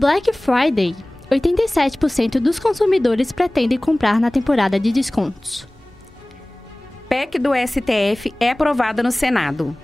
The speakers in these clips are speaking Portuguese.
Black Friday. 87% dos consumidores pretendem comprar na temporada de descontos. PEC do STF é aprovada no Senado.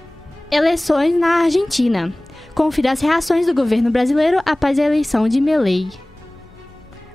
Eleições na Argentina. Confira as reações do governo brasileiro após a eleição de Milei.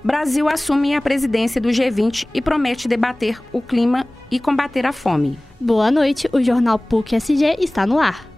Brasil assume a presidência do G20 e promete debater o clima e combater a fome. Boa noite, o jornal PUC SG está no ar.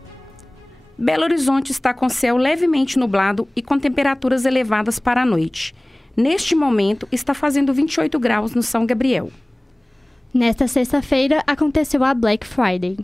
Belo Horizonte está com céu levemente nublado e com temperaturas elevadas para a noite. Neste momento, está fazendo 28 graus no São Gabriel. Nesta sexta-feira aconteceu a Black Friday.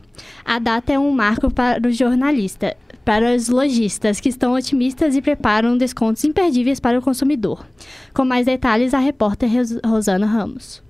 A data é um marco para o jornalista, para os lojistas que estão otimistas e preparam descontos imperdíveis para o consumidor. Com mais detalhes, a repórter Rosana Ramos.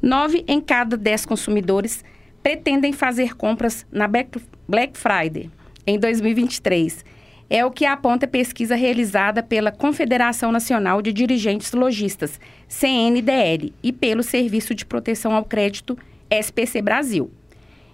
Nove em cada dez consumidores pretendem fazer compras na Black Friday em 2023 é o que aponta a pesquisa realizada pela Confederação Nacional de Dirigentes Logistas, CNDL, e pelo Serviço de Proteção ao Crédito, SPC Brasil.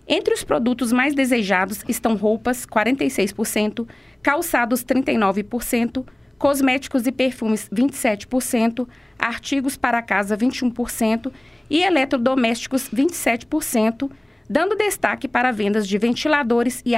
Entre os produtos mais desejados estão roupas, 46%, calçados, 39%, cosméticos e perfumes, 27%, artigos para casa, 21% e eletrodomésticos, 27%, dando destaque para vendas de ventiladores e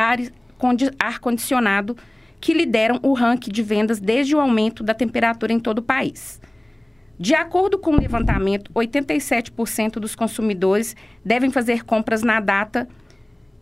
ar-condicionado, que lideram o ranking de vendas desde o aumento da temperatura em todo o país. De acordo com o levantamento, 87% dos consumidores devem fazer compras na data,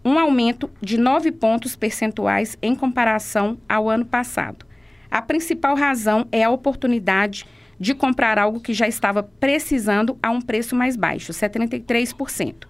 um aumento de 9 pontos percentuais em comparação ao ano passado. A principal razão é a oportunidade de comprar algo que já estava precisando a um preço mais baixo, 73%,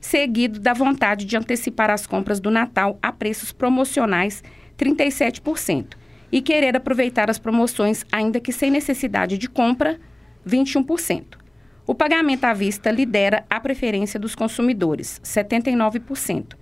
seguido da vontade de antecipar as compras do Natal a preços promocionais 37%, e querer aproveitar as promoções, ainda que sem necessidade de compra, 21%. O pagamento à vista lidera a preferência dos consumidores, 79%.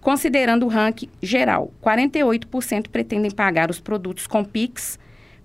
Considerando o ranking geral, 48% pretendem pagar os produtos com Pix,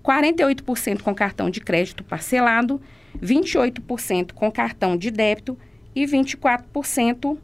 48% com cartão de crédito parcelado, 28% com cartão de débito e 24%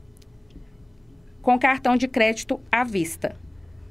com cartão de crédito à vista.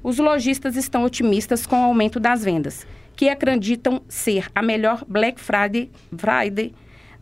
Os lojistas estão otimistas com o aumento das vendas, que acreditam ser a melhor Black Friday, Friday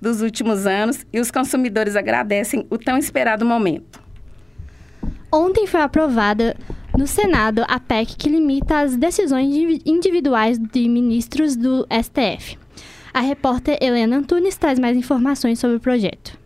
dos últimos anos e os consumidores agradecem o tão esperado momento. Ontem foi aprovada no Senado a PEC que limita as decisões individuais de ministros do STF. A repórter Helena Antunes traz mais informações sobre o projeto.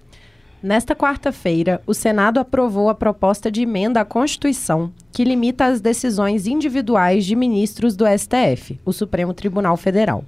Nesta quarta-feira, o Senado aprovou a proposta de emenda à Constituição que limita as decisões individuais de ministros do STF, o Supremo Tribunal Federal.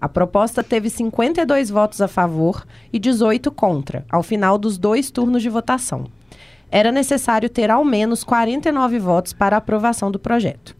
A proposta teve 52 votos a favor e 18 contra, ao final dos dois turnos de votação. Era necessário ter ao menos 49 votos para aprovação do projeto.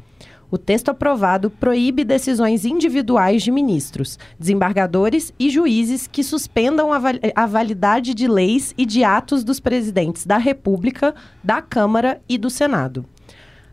O texto aprovado proíbe decisões individuais de ministros, desembargadores e juízes que suspendam a, a validade de leis e de atos dos presidentes da República, da Câmara e do Senado.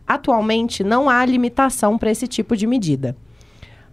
Atualmente, não há limitação para esse tipo de medida.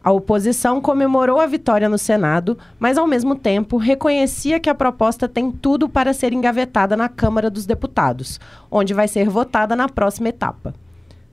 A oposição comemorou a vitória no Senado, mas ao mesmo tempo reconhecia que a proposta tem tudo para ser engavetada na Câmara dos Deputados, onde vai ser votada na próxima etapa.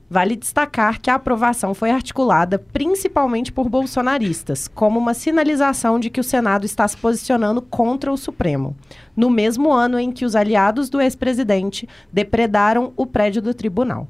Vale destacar que a aprovação foi articulada principalmente por bolsonaristas, como uma sinalização de que o Senado está se posicionando contra o Supremo, no mesmo ano em que os aliados do ex-presidente depredaram o prédio do tribunal.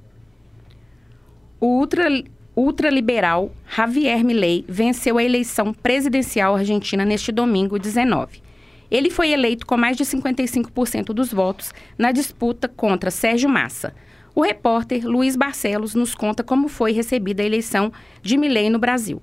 O ultra, ultraliberal Javier Milei venceu a eleição presidencial argentina neste domingo 19. Ele foi eleito com mais de 55% dos votos na disputa contra Sérgio Massa o repórter Luiz Barcelos nos conta como foi recebida a eleição de Milley no Brasil.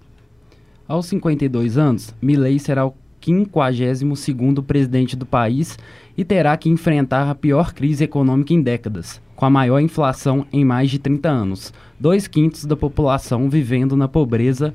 Aos 52 anos, Milley será o 52º presidente do país e terá que enfrentar a pior crise econômica em décadas, com a maior inflação em mais de 30 anos, dois quintos da população vivendo na pobreza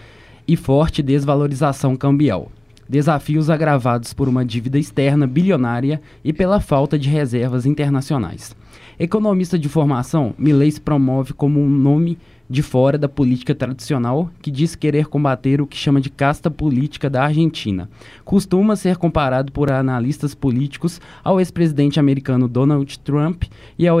e forte desvalorização cambial. Desafios agravados por uma dívida externa bilionária e pela falta de reservas internacionais. Economista de formação, Milley se promove como um nome de fora da política tradicional que diz querer combater o que chama de casta política da Argentina. Costuma ser comparado por analistas políticos ao ex-presidente americano Donald Trump e ao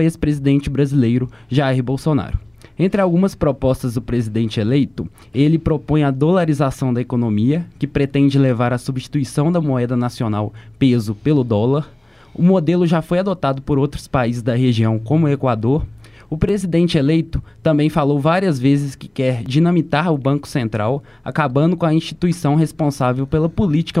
ex-presidente brasileiro Jair Bolsonaro. Entre algumas propostas do presidente eleito, ele propõe a dolarização da economia, que pretende levar à substituição da moeda nacional peso pelo dólar. O modelo já foi adotado por outros países da região, como o Equador, o presidente eleito também falou várias vezes que quer dinamitar o Banco Central, acabando com a instituição responsável pela política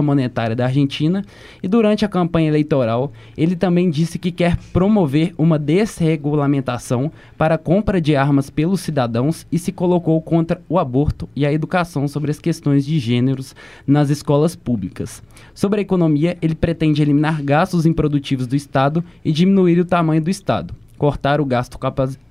monetária da Argentina, e durante a campanha eleitoral, ele também disse que quer promover uma desregulamentação para a compra de armas pelos cidadãos e se colocou contra o aborto e a educação sobre as questões de gêneros nas escolas públicas. Sobre a economia, ele pretende eliminar gastos improdutivos do Estado e diminuir o tamanho do Estado cortar o gasto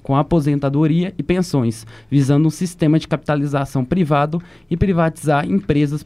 com aposentadoria e pensões, visando um sistema de capitalização privado e privatizar empresas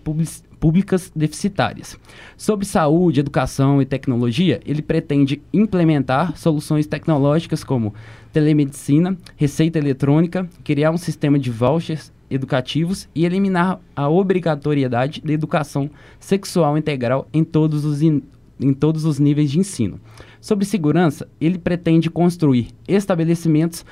públicas deficitárias. Sobre saúde, educação e tecnologia, ele pretende implementar soluções tecnológicas como telemedicina, receita eletrônica, criar um sistema de vouchers educativos e eliminar a obrigatoriedade da educação sexual integral em todos os, em todos os níveis de ensino. Sobre segurança, ele pretende construir estabelecimentos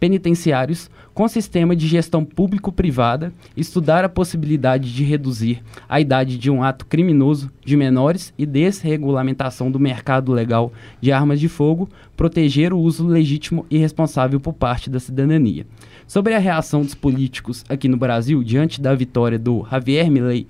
penitenciários com sistema de gestão público-privada, estudar a possibilidade de reduzir a idade de um ato criminoso de menores e desregulamentação do mercado legal de armas de fogo, proteger o uso legítimo e responsável por parte da cidadania. Sobre a reação dos políticos aqui no Brasil diante da vitória do Javier Milei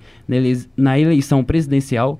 na eleição presidencial,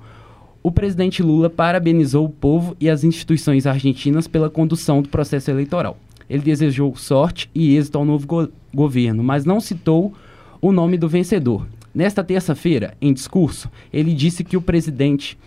o presidente Lula parabenizou o povo e as instituições argentinas pela condução do processo eleitoral. Ele desejou sorte e êxito ao novo go governo, mas não citou o nome do vencedor. Nesta terça-feira, em discurso, ele disse que o presidente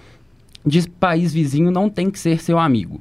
de país vizinho não tem que ser seu amigo.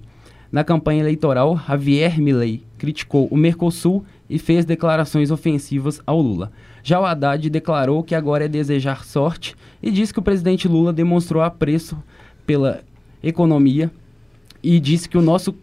Na campanha eleitoral, Javier Milei criticou o Mercosul e fez declarações ofensivas ao Lula. Já o Haddad declarou que agora é desejar sorte e disse que o presidente Lula demonstrou apreço pela economia e disse que o nosso,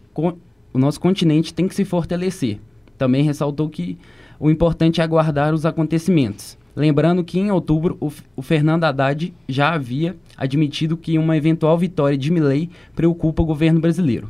o nosso continente tem que se fortalecer. Também ressaltou que o importante é aguardar os acontecimentos. Lembrando que em outubro o, o Fernando Haddad já havia admitido que uma eventual vitória de Milley preocupa o governo brasileiro.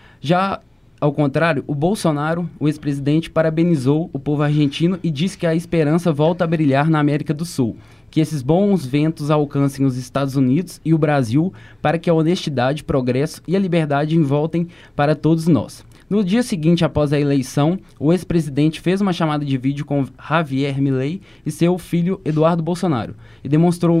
Já ao contrário, o Bolsonaro, o ex-presidente, parabenizou o povo argentino e disse que a esperança volta a brilhar na América do Sul, que esses bons ventos alcancem os Estados Unidos e o Brasil para que a honestidade, progresso e a liberdade voltem para todos nós. No dia seguinte, após a eleição, o ex-presidente fez uma chamada de vídeo com Javier Milei e seu filho Eduardo Bolsonaro e demonstrou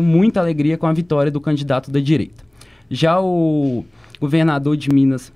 muita alegria com a vitória do candidato da direita. Já o governador de Minas,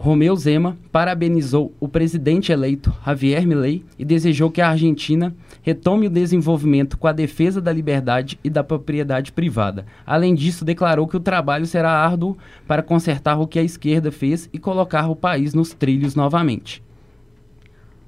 Romeu Zema parabenizou o presidente eleito Javier Milei e desejou que a Argentina retome o desenvolvimento com a defesa da liberdade e da propriedade privada. Além disso, declarou que o trabalho será árduo para consertar o que a esquerda fez e colocar o país nos trilhos novamente.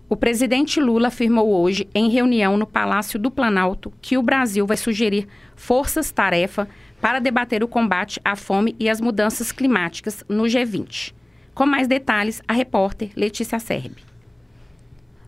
O presidente Lula afirmou hoje, em reunião no Palácio do Planalto, que o Brasil vai sugerir forças-tarefa para debater o combate à fome e as mudanças climáticas no G20. Com mais detalhes, a repórter Letícia Serbi.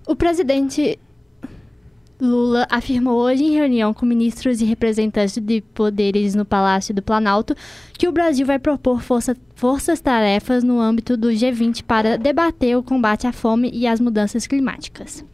O presidente Lula afirmou hoje em reunião com ministros e representantes de poderes no Palácio do Planalto que o Brasil vai propor força, forças-tarefas no âmbito do G20 para debater o combate à fome e às mudanças climáticas.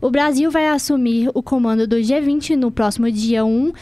O Brasil vai assumir o comando do G20 no próximo dia 1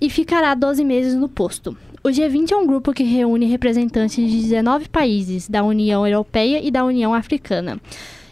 e ficará 12 meses no posto. O G20 é um grupo que reúne representantes de 19 países da União Europeia e da União Africana.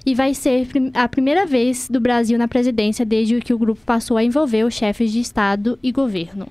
E vai ser a primeira vez do Brasil na presidência desde que o grupo passou a envolver os chefes de Estado e governo.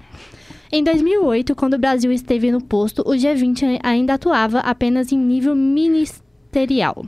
Em 2008, quando o Brasil esteve no posto, o G20 ainda atuava apenas em nível ministerial.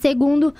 Segundo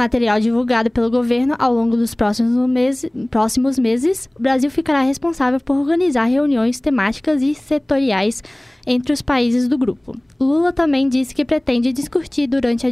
material divulgado pelo governo ao longo dos próximos, meses, próximos meses, o Brasil ficará responsável por organizar reuniões temáticas e setoriais entre os países do grupo. Lula também disse que pretende discutir durante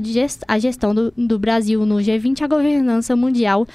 a gestão do, do Brasil no G20 a governança mundial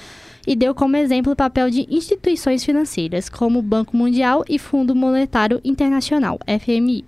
e deu como exemplo o papel de instituições financeiras, como o Banco Mundial e Fundo Monetário Internacional, FMI,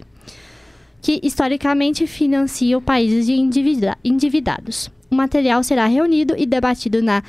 que historicamente financiam países endividados. O material será reunido e debatido na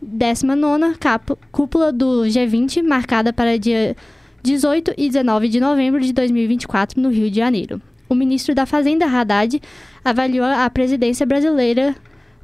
19 cúpula do G20, marcada para dia 18 e 19 de novembro de 2024, no Rio de Janeiro. O ministro da Fazenda, Haddad, avaliou a presidência brasileira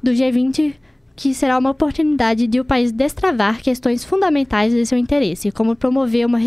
do G20 que será uma oportunidade de o país destravar questões fundamentais de seu interesse, como promover uma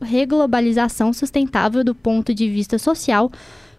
reglobalização sustentável do ponto de vista social,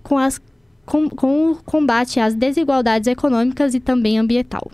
com, as, com, com o combate às desigualdades econômicas e também ambiental.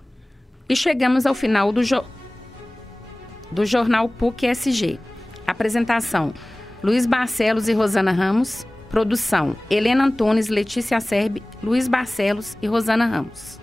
E chegamos ao final do, jo do jornal PUC-SG. Apresentação: Luiz Barcelos e Rosana Ramos. Produção: Helena Antunes, Letícia Serbe, Luiz Barcelos e Rosana Ramos.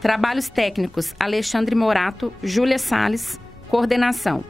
Trabalhos técnicos: Alexandre Morato, Júlia Sales. Coordenação: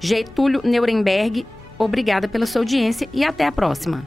Getúlio Nuremberg. Obrigada pela sua audiência e até a próxima.